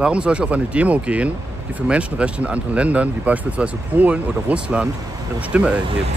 Warum soll ich auf eine Demo gehen, die für Menschenrechte in anderen Ländern, wie beispielsweise Polen oder Russland, ihre Stimme erhebt?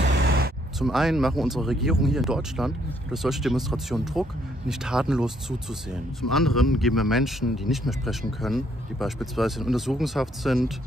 Zum einen machen unsere Regierungen hier in Deutschland durch solche Demonstrationen Druck, nicht tatenlos zuzusehen. Zum anderen geben wir Menschen, die nicht mehr sprechen können, die beispielsweise in Untersuchungshaft sind,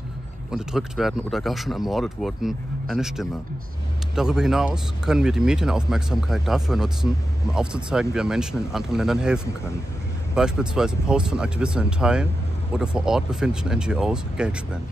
unterdrückt werden oder gar schon ermordet wurden, eine Stimme. Darüber hinaus können wir die Medienaufmerksamkeit dafür nutzen, um aufzuzeigen, wie wir Menschen in anderen Ländern helfen können. Beispielsweise Posts von Aktivistinnen teilen oder vor Ort befindlichen NGOs Geld spenden.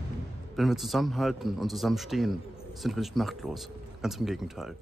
Wenn wir zusammenhalten und zusammenstehen, sind wir nicht machtlos. Ganz im Gegenteil.